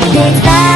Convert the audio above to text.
take back